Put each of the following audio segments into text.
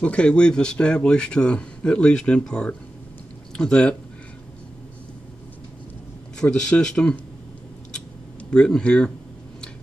Okay, we've established, uh, at least in part, that for the system written here,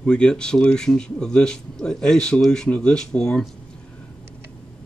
we get solutions of this, a solution of this form,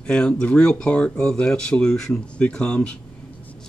and the real part of that solution becomes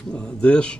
uh, this,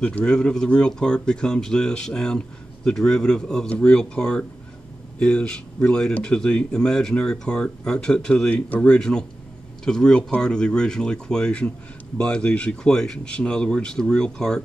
the derivative of the real part becomes this, and the derivative of the real part is related to the imaginary part, uh, to, to the original to the real part of the original equation by these equations. In other words, the real part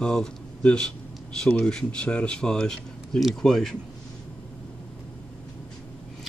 of this solution satisfies the equation.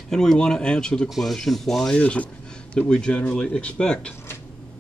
And we want to answer the question, why is it that we generally expect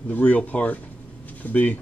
the real part to be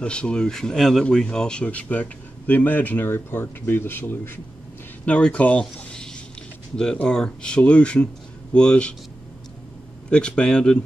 a solution and that we also expect the imaginary part to be the solution. Now recall that our solution was expanded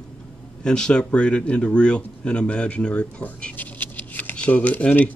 and separated into real and imaginary parts. So that any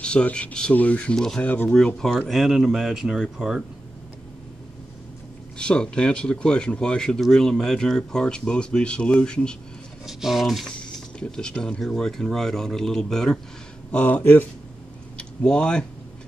such solution will have a real part and an imaginary part. So, to answer the question, why should the real and imaginary parts both be solutions? Um, get this down here where I can write on it a little better. Uh, if y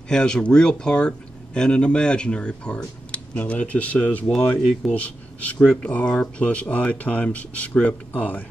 has a real part and an imaginary part, now that just says y equals script r plus i times script i.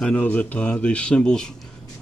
I know that uh, these symbols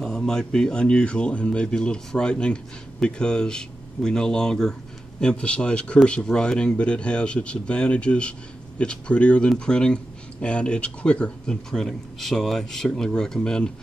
uh, might be unusual and maybe a little frightening because we no longer emphasize cursive writing, but it has its advantages. It's prettier than printing and it's quicker than printing. So I certainly recommend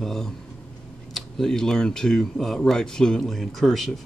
uh, that you learn to uh, write fluently in cursive.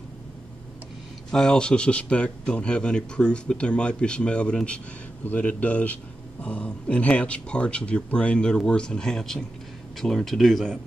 I also suspect, don't have any proof, but there might be some evidence that it does uh, enhance parts of your brain that are worth enhancing to learn to do that.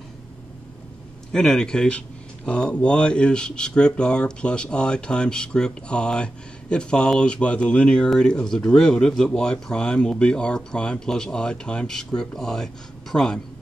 In any case, uh, y is script r plus i times script i. It follows by the linearity of the derivative that y prime will be r prime plus i times script i prime.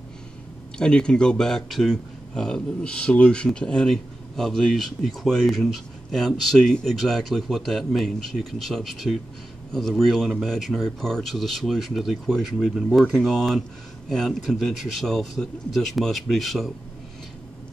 And you can go back to uh, the solution to any of these equations and see exactly what that means. You can substitute the real and imaginary parts of the solution to the equation we've been working on and convince yourself that this must be so.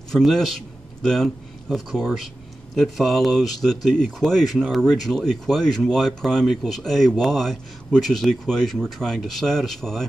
From this, then, of course, it follows that the equation, our original equation, y prime equals ay, which is the equation we're trying to satisfy,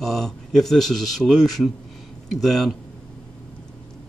uh, if this is a solution, then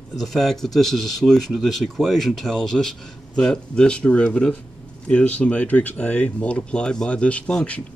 the fact that this is a solution to this equation tells us that this derivative is the matrix A multiplied by this function.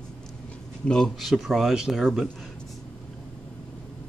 No surprise there, but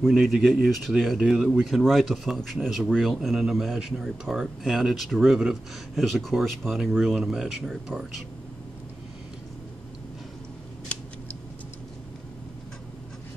we need to get used to the idea that we can write the function as a real and an imaginary part, and its derivative as the corresponding real and imaginary parts.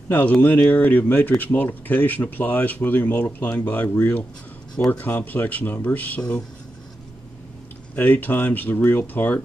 Now, the linearity of matrix multiplication applies whether you're multiplying by real or complex numbers. So a times the real part.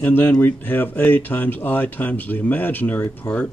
And then we have a times i times the imaginary part.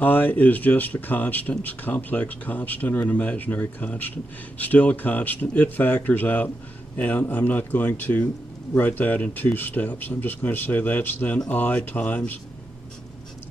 i is just a constant, a complex constant or an imaginary constant. Still a constant. It factors out, and I'm not going to write that in two steps. I'm just going to say that's then i times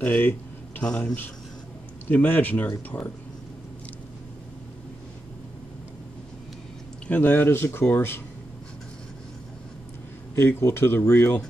a times the imaginary part. And that is, of course, equal to the real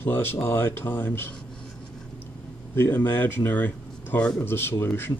plus i times the imaginary part of the solution.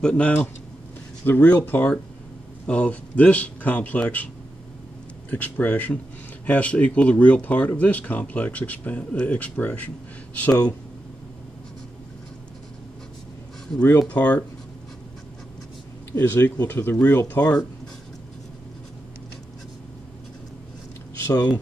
But now, the real part of this complex expression has to equal the real part of this complex uh, expression. So, the real part is equal to the real part So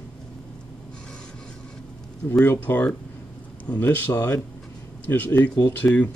the real part on this side is equal to,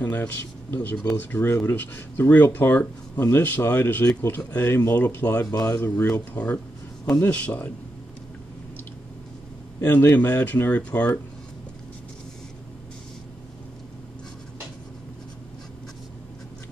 and that's those are both derivatives, the real part on this side is equal to a multiplied by the real part on this side. And the imaginary part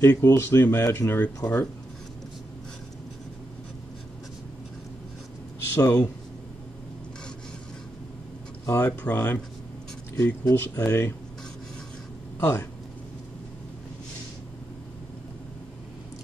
equals the imaginary part So I prime equals A, I.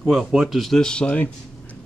Well, what does this say?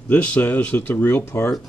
This says that the real part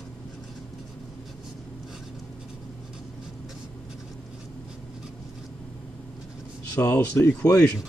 solves the equation.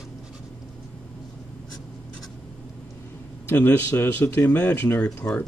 And this says that the imaginary part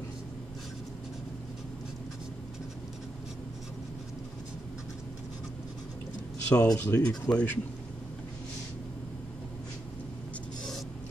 solves the equation.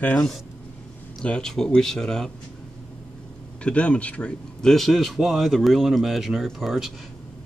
And that's what we set out to demonstrate. This is why the real and imaginary parts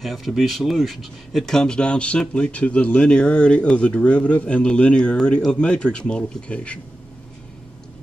have to be solutions. It comes down simply to the linearity of the derivative and the linearity of matrix multiplication.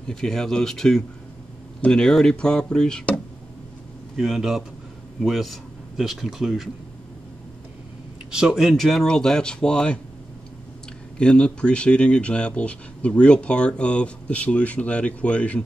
If you have those two linearity properties, you end up with this conclusion. So in general, that's why in the preceding examples, the real part of the solution of that equation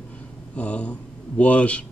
uh, was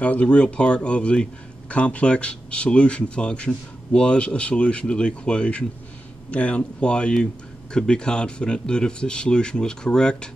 uh, the real part of the complex solution function was a solution to the equation and why you could be confident that if the solution was correct,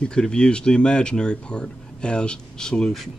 you could have used the imaginary part as solution.